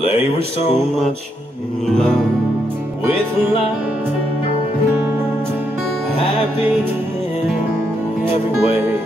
They were so much in love with life, happy in every way.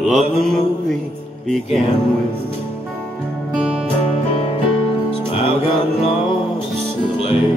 Love the movie began with. Smile got lost in the play.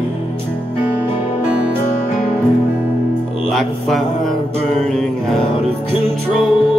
Like a fire burning out of control.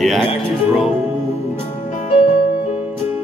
The actor's role.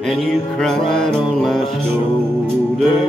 And you cried on my shoulder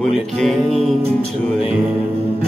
when it came to an end.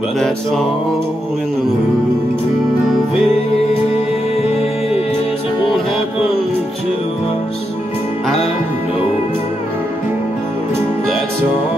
But that's all in the movies. It won't happen to us. I know that's all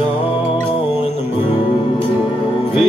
That's all in the movies.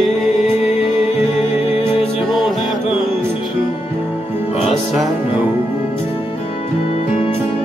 It won't happen to us, I know.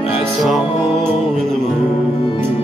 That's all in the movies.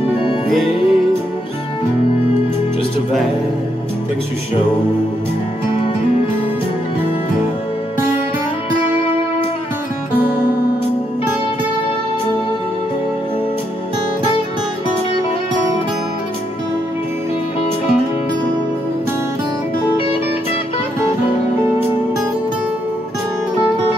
Just a bad picture show.